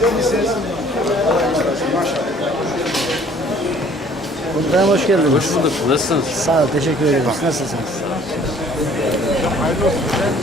Siz Muhtarım hoş geldiniz. Hoş bulduk. Nasılsınız? Sağ ol, teşekkür ederim. Nasılsınız?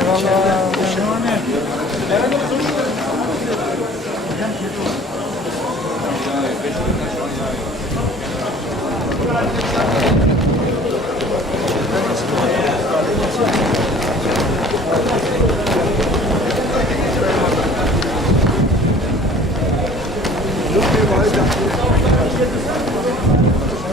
Eyvallah.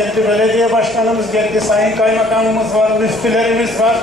Geldi, belediye başkanımız geldi, sayın kaymakamımız var, müftülerimiz var.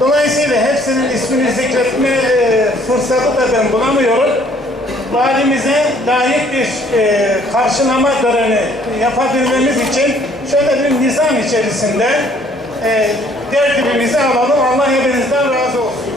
Dolayısıyla hepsinin ismini zikretme e, fırsatı da ben bulamıyorum. Valimize layık bir e, karşılama töreni yapabilmemiz için şöyle bir nizam içerisinde e, tertibimizi alalım. Allah hepinizden razı olsun.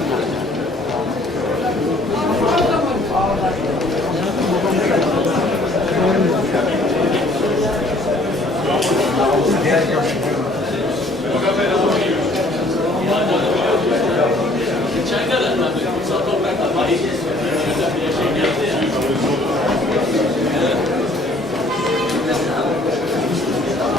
Ne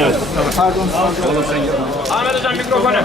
zaman gelecek? Ahmet hocam mikrofonu.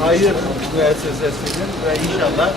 Hayır müessesesinin ve inşallah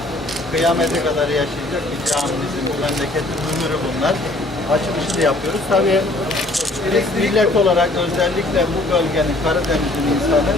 kıyamete kadar yaşayacak bir camimizin, bu memleketin ömürü bunlar. Açılışını yapıyoruz. Tabii biz millet olarak özellikle bu bölgenin, Karadeniz'in insanı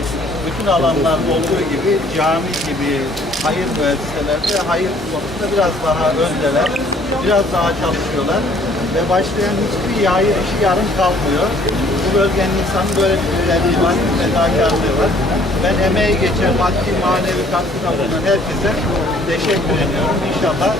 bütün alanlarda olduğu gibi cami gibi hayır müesseselerde hayır konusunda biraz daha öndeler, biraz daha çalışıyorlar ve başlayan hiçbir hayır işi yarım kalmıyor. Bu bölgenin insanı böyle bir güzelliği var, fedakarlığı var. Ben emeği geçen maddi manevi katkıda bulunan herkese teşekkür ediyorum. İnşallah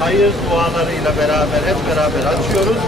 hayır dualarıyla beraber hep beraber açıyoruz.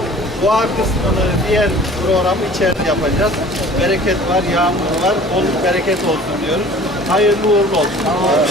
Dua kısmını diğer programı içeride yapacağız. Bereket var, yağmur var, bolluk bereket olsun diyoruz. Hayırlı uğurlu olsun.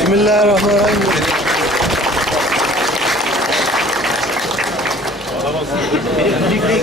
Bismillahirrahmanirrahim.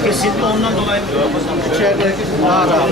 Kesildi ondan dolayı içeride daha rahat.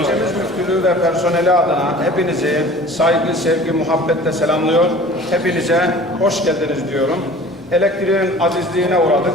Ülkemiz Müftülüğü ve personeli adına hepinizi saygı, sevgi, muhabbetle selamlıyor. Hepinize hoş geldiniz diyorum. Elektriğin azizliğine uğradık.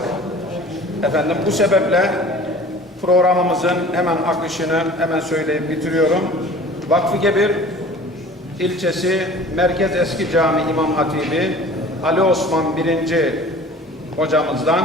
Efendim bu sebeple programımızın hemen akışını hemen söyleyip bitiriyorum. Vakfı Gebir ilçesi Merkez Eski Cami İmam Hatibi Ali Osman birinci hocamızdan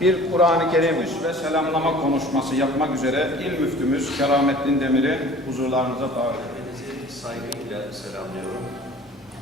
bir Kur'an-ı Kerim ve selamlama konuşması yapmak üzere İl Müftümüz Keramettin Demir'i huzurlarınıza davet ediyoruz. Saygıyla selamlıyorum.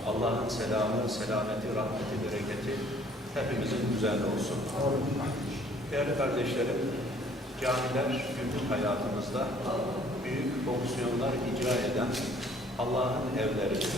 Allah'ın selamı, selameti, rahmeti, bereketi hepimizin üzerine olsun. Değerli kardeşlerim, camiler günlük hayatımızda büyük fonksiyonlar icra eden Allah'ın evleridir.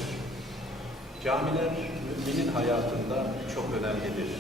Camiler müminin hayatında çok önemlidir.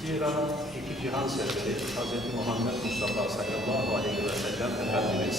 Zira iki cihan seferi Hz. Muhammed Mustafa sallallahu aleyhi ve sellem Efendimiz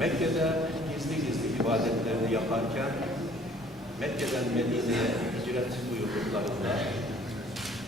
Mekke'de gizli gizli ibadetlerini yaparken Mekke'den Medine'ye hicret buyurduklarında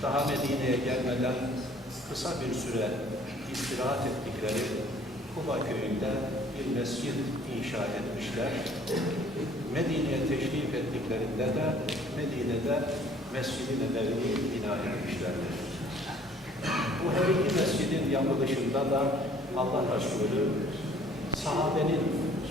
daha Medine'ye gelmeden kısa bir süre istirahat ettikleri Kuba köyünde bir mescid inşa etmişler. Medine'ye teşrif ettiklerinde de Medine'de Mescid-i Nebevi'yi bina etmişlerdir. Bu her iki mescidin yapılışında da Allah Resulü sahabenin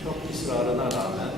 çok ısrarına rağmen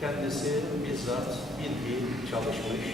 kendisi bizzat bir çalışmış,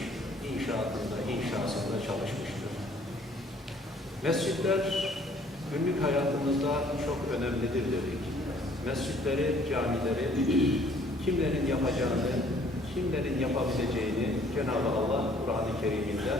inşaatında, inşasında çalışmıştır. Mescitler günlük hayatımızda çok önemlidir dedik. Mescitleri, camileri kimlerin yapacağını, kimlerin yapabileceğini Cenab-ı Allah Kur'an-ı Kerim'inde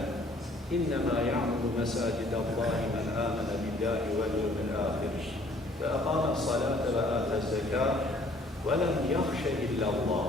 mesâcidallâhi men âmene billâhi vel yevmil âhir. Ve aqâme salâte ve âte zekâ ve lem yahşe illallah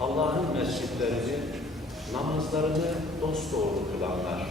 Allah'ın mescitlerini, namazlarını dosdoğru kılanlar,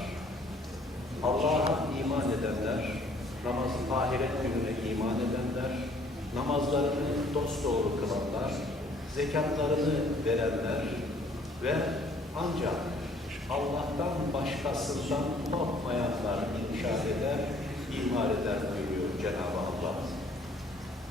Allah'a iman edenler, namaz ahiret gününe iman edenler, namazlarını dosdoğru kılanlar, zekatlarını verenler ve ancak Allah'tan başkasından korkmayanlar inşa eder, imar eder buyuruyor Cenab-ı Allah.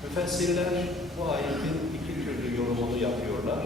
Müfessirler bu ayetin iki türlü yorumunu yapıyorlar.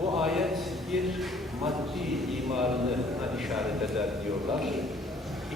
Bu ayet bir maddi imarını işaret eder diyorlar.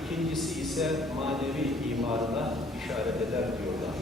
İkincisi ise manevi imarına işaret eder diyorlar.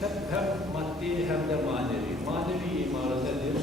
Hep hem maddi hem de manevi. Manevi imarı nedir?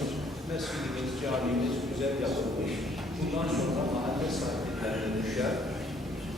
Mescidimiz, camimiz güzel yapılmış. Bundan sonra mahalle sahiplerine düşer.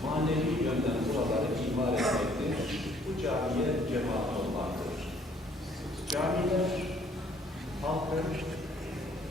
Manevi yönden buraları imar etmektir. Bu camiye cemaat olmaktır. Camiler halkın,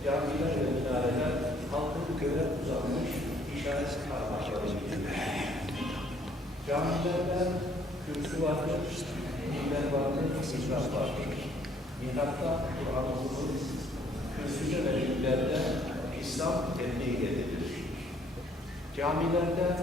camiler ve minareler halkın göre uzanmış işaret parmakları gibidir. Camilerde kürsü vardır, minber vardır, mihrap vardır. Mihrapta Kur'an okunur, kürsüde ve minberde İslam tebliğ edilir. Camilerde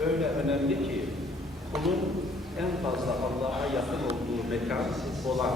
öyle önemli ki kulun en fazla Allah'a yakın olduğu mekan olan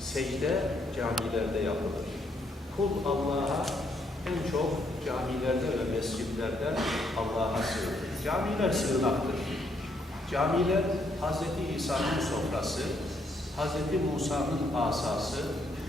secde camilerde yapılır. Kul Allah'a en çok camilerde ve mescitlerde Allah'a sığınır. Camiler sığınaktır. Camiler Hz. İsa'nın sofrası, Hz. Musa'nın asası,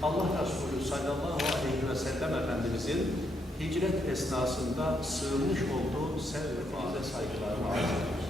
Allah Resulü sallallahu aleyhi ve sellem Efendimizin hicret esnasında sığınmış olduğu sev ve saygılarını arz ediyoruz.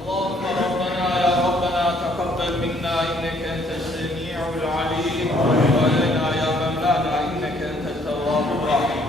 اللهم ربنا يا ربنا تقبل منا انك انت السميع العليم وإلينا يا مولانا انك انت التواب الرحيم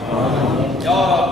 Ya Rabbi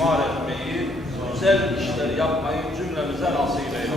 imar etmeyi, güzel işler yapmayı cümlemize nasip eyle.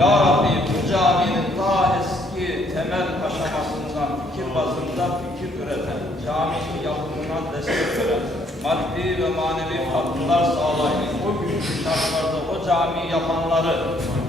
Ya Rabbi bu caminin daha eski temel aşamasından fikir bazında fikir üreten, caminin yapımına destek veren, maddi ve manevi katkılar sağlayın. O gün şartlarda o cami yapanları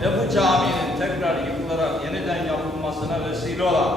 ve bu caminin tekrar yıkılarak yeniden yapılmasına vesile olan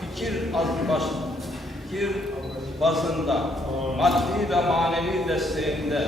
fikir az baş, fikir bazında maddi ve manevi desteğinde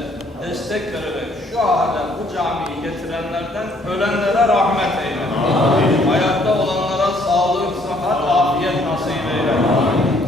destek vererek şu hale bu camiyi getirenlerden ölenlere rahmet eyle. Hayatta olanlara sağlık, sıhhat, afiyet nasip eyle.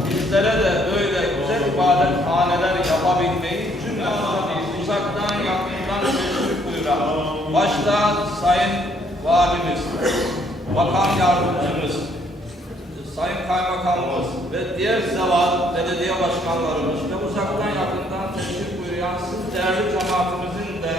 Bizlere de böyle güzel ibadethaneler yapabilmeyi cümlemize uzaktan yakından teşvik buyuran başta Sayın Valimiz, Bakan Yardımcımız, Sayın Kaymakamımız ve diğer zevat belediye başkanlarımız ve uzaktan yakından teşvik buyuran siz değerli cemaatimizin de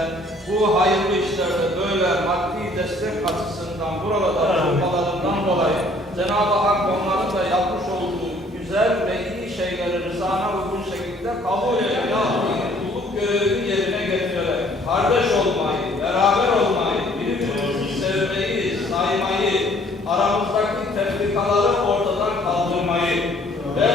bu hayırlı işlerde böyle maddi destek açısından burada bulunmalarından dolayı Cenab-ı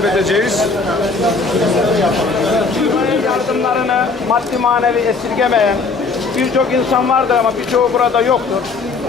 yardım talep edeceğiz. Bunların yardımlarını maddi manevi esirgemeyen birçok insan vardır ama birçoğu burada yoktur.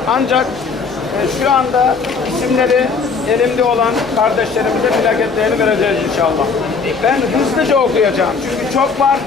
Ancak e, şu anda isimleri elimde olan kardeşlerimize plaketlerini vereceğiz inşallah. Ben hızlıca okuyacağım çünkü çok var.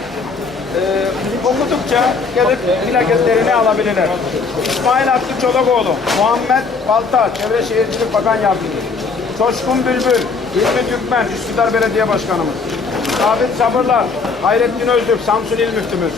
Ee, okudukça gelip plaketlerini alabilirler. İsmail Hakkı Çolakoğlu, Muhammed Balta, Çevre Şehircilik Bakan Yardımcısı. Coşkun Bülbül, İlmi Türkmen, Üsküdar Belediye Başkanımız. Sabit Sabırlar, Hayrettin Öztürk, Samsun İl Müftümüz.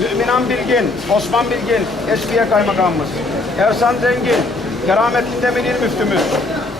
Müminan Bilgin, Osman Bilgin, Eskiye Kaymakamımız. Ersan Zengin, Keramettin Demir İl Müftümüz.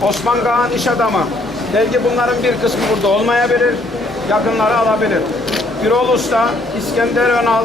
Osman Kağan İş Adamı. Belki bunların bir kısmı burada olmayabilir, yakınları alabilir. Birol Usta, İskender Önal,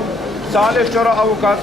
Salih Çora Avukat,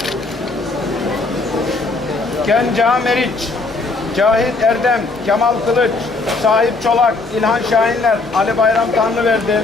Genca Meriç, Cahit Erdem, Kemal Kılıç, Sahip Çolak, İlhan Şahinler, Ali Bayram Tanrıverdi,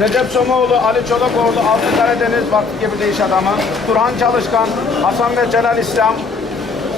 Recep Somoğlu, Ali Çolakoğlu, Altı Karadeniz Vakfı gibi de iş adamı, Turhan Çalışkan, Hasan ve Celal İslam,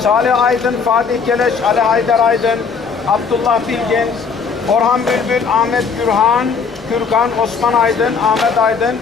Salih Aydın, Fatih Keleş, Ali Haydar Aydın, Abdullah Bilgin, Orhan Bülbül, Ahmet Gürhan, Gürkan, Osman Aydın, Ahmet Aydın,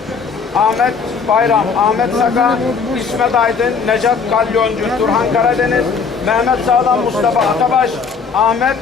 Ahmet Bayram, Ahmet Saka, İsmet Aydın, Necat Kalyoncu, Turhan Karadeniz, Mehmet Sağlam, Mustafa Atabaş, Ahmet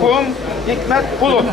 Kum, Hikmet Bulut.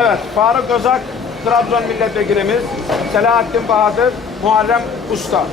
Evet, Faruk Özak, Trabzon milletvekilimiz, Selahattin Bahadır, Muharrem Usta.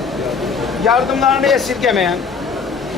Yardımlarını esirgemeyen,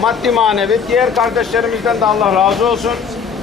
maddi manevi diğer kardeşlerimizden de Allah razı olsun.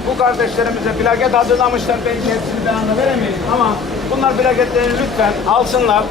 Bu kardeşlerimize plaket hazırlamışlar. Ben hepsini ben anda veremeyim ama bunlar plaketlerini lütfen alsınlar.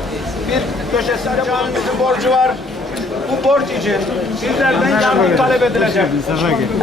Bir köşesinde camimizin borcu var. Bu borç için bizlerden yardım talep edilecek.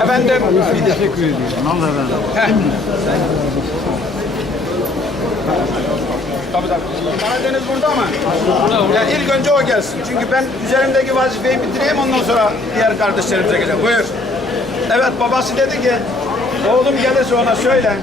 Efendim. Teşekkür ediyorum. Allah razı. Tabii tabii. Karadeniz burada mı? Ya ilk önce o gelsin. Çünkü ben üzerimdeki vazifeyi bitireyim ondan sonra diğer kardeşlerimize geleceğim. Buyur. Evet babası dedi ki oğlum gelirse ona söyle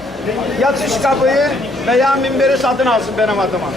yatış kapıyı veya minberi satın alsın benim adıma.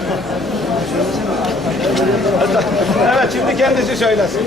Evet şimdi kendisi söylesin.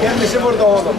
Kendisi burada oğlum.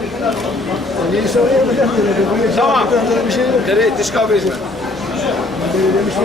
Tamam. Nereye dış kapıyı mı?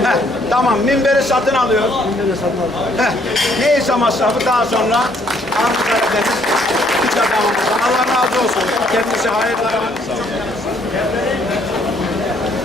Heh, tamam minberi satın alıyor. Heh, neyse daha sonra Ahmet Karadeniz iç adamımızdan Allah razı olsun. Kendisi hayırlara.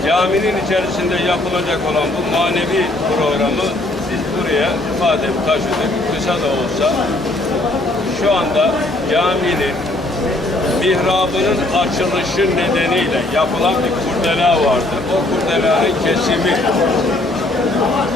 caminin içerisinde yapılacak olan bu manevi programı biz buraya ifade taşıdık. Kısa da olsa şu anda caminin mihrabının açılışı nedeniyle yapılan bir kurdela vardı. O kurdelanın kesimi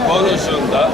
konusunda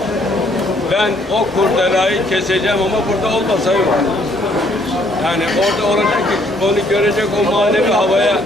ben o kurdelayı keseceğim ama burada olmasaydı var. Yani orada olacak ki onu görecek o manevi havaya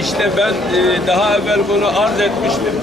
işte ben e, daha evvel bunu arz etmiştim.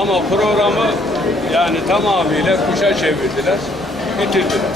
Ama programı yani tamamıyla kuşa çevirdiler, bitirdiler.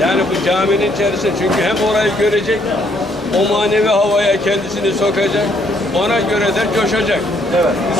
Yani bu caminin içerisinde çünkü hem orayı görecek, o manevi havaya kendisini sokacak, ona göre de coşacak.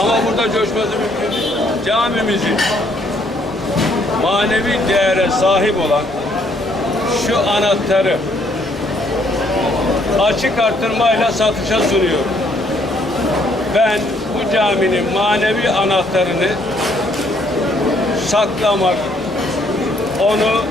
Ama burada coşması mümkün değil. Camimizi manevi değere sahip olan şu anahtarı açık artırmayla satışa sunuyorum. Ben caminin manevi anahtarını saklamak, onu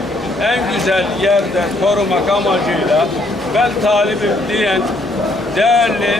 en güzel yerde korumak amacıyla ben talibim diyen değerli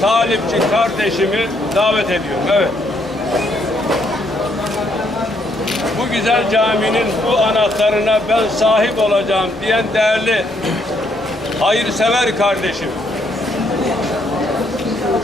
talipçi kardeşimi davet ediyorum. Evet. Bu güzel caminin bu anahtarına ben sahip olacağım diyen değerli hayırsever kardeşim.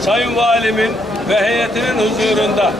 Sayın Valimin ve heyetinin huzurunda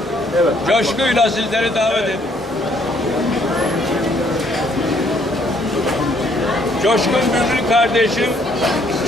coşkuyla sizleri davet ediyorum. Coşkun Bülbül kardeşim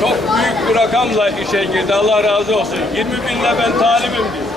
çok büyük bir rakamla işe girdi. Allah razı olsun. 20 binle ben talibim diyor.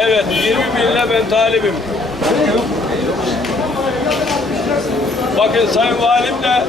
Evet, 20 binle ben talibim. Bakın Sayın Valim de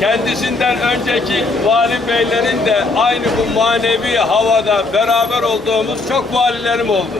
kendisinden önceki vali beylerin de aynı bu manevi havada beraber olduğumuz çok valilerim oldu.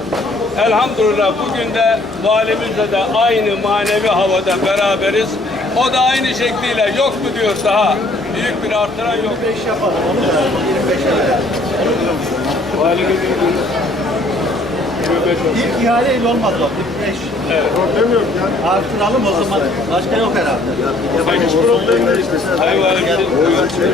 Elhamdülillah bugün de valimizle de aynı manevi havada beraberiz. O da aynı şekliyle yok mu diyor daha. Büyük bir artıran yok. 25 yapalım. Onu da 25 İlk ihaleyle olmaz bak. 25. Evet. Problem yok ya. Artıralım o zaman. Başka yok herhalde. Hiç problem yok. Sayın Valim,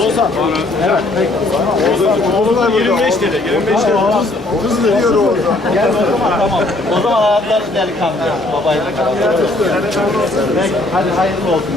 Oğuzhan. Evet. Oğuzhan. 25 dedi. 25 dedi. 30 veriyor Oğuzhan. Gel o zaman tamam. O zaman ayaklar delikanlı. Babayla. Peki, Hadi hayırlı olsun.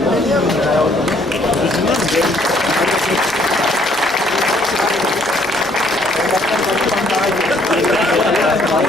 Hadi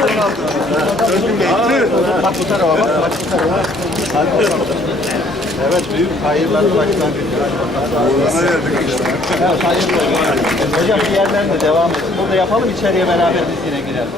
bakalım. Evet, büyük hayırların başlangıcı. Evet, hayırlı olsun. Hocam diğerlerine devam edin. Burada yapalım, içeriye beraber biz yine girelim.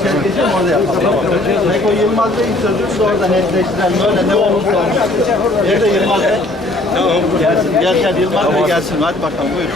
İçeri gireceğim, orada yapalım. Tamam. Peki o Yılmaz Bey'in sözcüsü orada netleştirelim. Öyle ne olursa olsun. Nerede Yılmaz Bey? Tamam. Gelsin, gel gel Yılmaz Bey gelsin. Hadi bakalım, buyurun.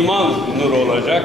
İman nur olacak.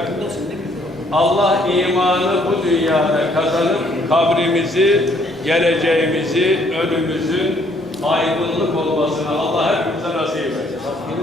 Allah imanı bu dünyada kazanıp kabrimizi, geleceğimizi, önümüzün aydınlık olmasını Allah hepimize nasip etsin.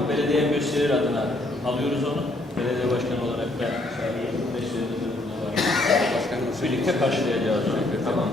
Belediye müşteriler adına alıyoruz onu. Belediye başkanı olarak ben. Birlikte karşılayacağız. Tamam.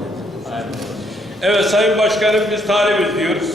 Evet Sayın Başkanım biz talibiz diyoruz.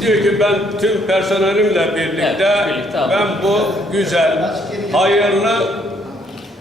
Diyor ki ben tüm personelimle birlikte, Evet, birlikte ben bu güzel, hayırlı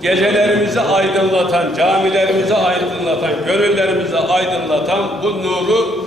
gecelerimizi aydınlatan, camilerimizi aydınlatan, gönüllerimizi aydınlatan bu nuru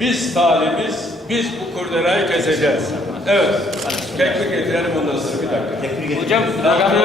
biz talibiz, biz bu kurdelayı keseceğiz. Evet, tekbir getirelim ondan sonra bir dakika. Hocam rakamı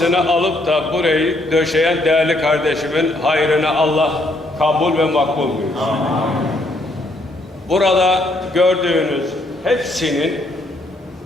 cami halısını alıp da burayı döşeyen değerli kardeşimin hayrını Allah kabul ve makbul buyursun. Burada gördüğünüz hepsinin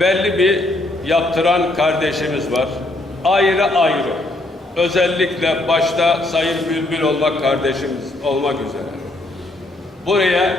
belli bir yaptıran kardeşimiz var. Ayrı ayrı. Özellikle başta Sayın Bülbül olmak kardeşimiz olmak üzere. Buraya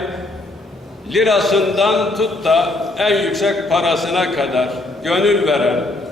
lirasından tut da en yüksek parasına kadar gönül veren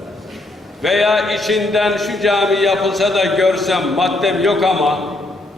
veya içinden şu cami yapılsa da görsem maddem yok ama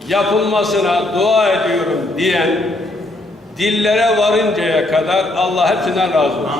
yapılmasına dua ediyorum diyen dillere varıncaya kadar Allah hepsinden razı olsun.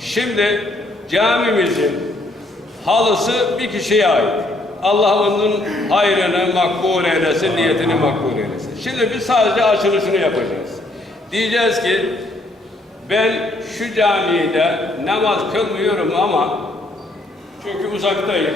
Şimdi camimizin halısı bir kişiye ait. Allah onun hayrını makbul eylesin, niyetini makbul eylesin. Şimdi biz sadece açılışını yapacağız. Diyeceğiz ki ben şu camide namaz kılmıyorum ama çünkü uzaktayım.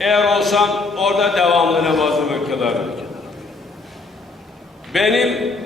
Eğer olsam orada devamlı namazımı kılarım. Benim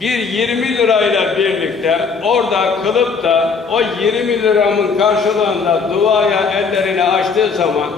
bir 20 lirayla birlikte orada kılıp da o 20 liramın karşılığında duaya ellerini açtığı zaman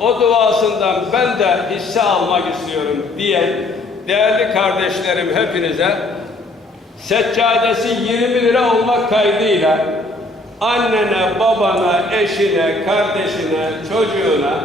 o duasından ben de hisse almak istiyorum diyen değerli kardeşlerim hepinize seccadesi 20 lira olmak kaydıyla annene, babana, eşine, kardeşine, çocuğuna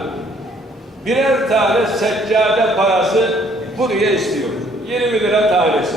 birer tane seccade parası buraya istiyor. 20 lira tanesi.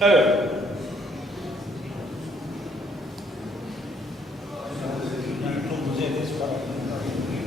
Evet.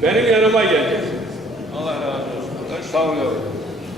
Benim yanıma gelecek. Allah razı olsun. Olun.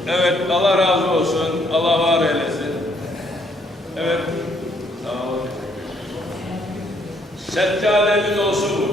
Evet, Allah razı olsun. Allah var eylesin. Evet. Sağ olun. Seccademiz olsun mu?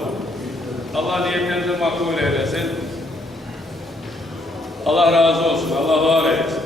Allah niyetlerinizi makbul eylesin. Allah razı olsun. Allah var eylesin.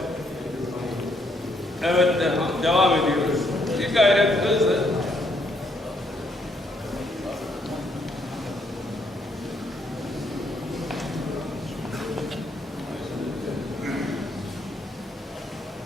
Evet, de- devam ediyoruz. Bir gayret hızlı.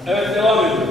Evet, devam ediyoruz.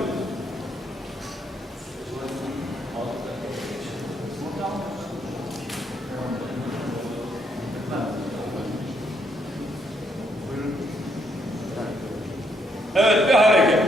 Evet, bir hareket.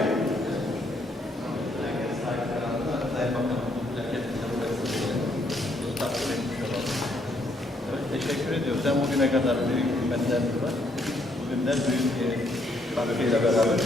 Evet, teşekkür ediyoruz. Hem bugüne kadar büyük hizmetleriniz var. Bugünden büyük bir katkıyla beraber.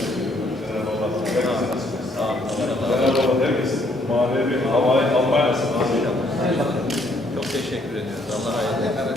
Cenab-ı Allah Manevi havayı almaya nasip Çok teşekkür ediyoruz. Allah hayırlı.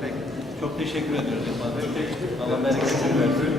Peki. Çok teşekkür ediyoruz Yılmaz Bey. Allah bereketini versin.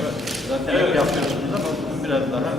Evet. Zaten hep yapıyorsunuz ama bugün biraz daha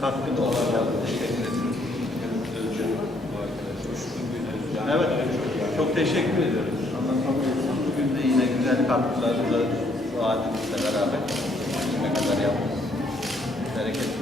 katkılı olacak. Teşekkür ediyoruz. Evet. Çok teşekkür ediyoruz. Etsin. Bugün de yine güzel katkılarınızla bu adimizle beraber ne kadar yaptınız. Bereketli olsun.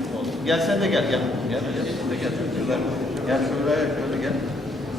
Gel sen de gel. Gel. Gel. Gel. Sen de gel. Gel. Gel şuraya şöyle gel.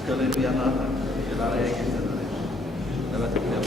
Şöyle bir yana. Şöyle araya gel.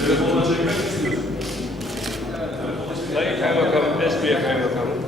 Telefonla çekmek istiyorsun. Sayın Kaymakamım, Esmiye Kaymakamım.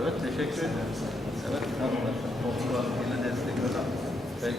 Evet, teşekkür ederim. Evet, tamam. Topluluğa yine destek verin. Peki.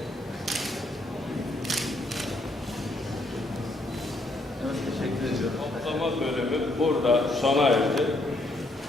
Evet, teşekkür ediyorum. Toplama bölümü burada sona erdi.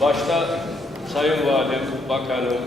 Başta Sayın Valim, Bakanım,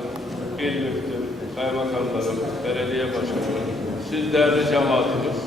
İl Müftüm, Kaymakamlarım, Belediye Başkanım, siz değerli cemaatimiz,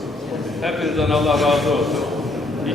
hepinizden Allah razı olsun.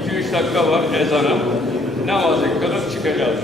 2-3 dakika var ezana. Namazı kılıp çıkacağız.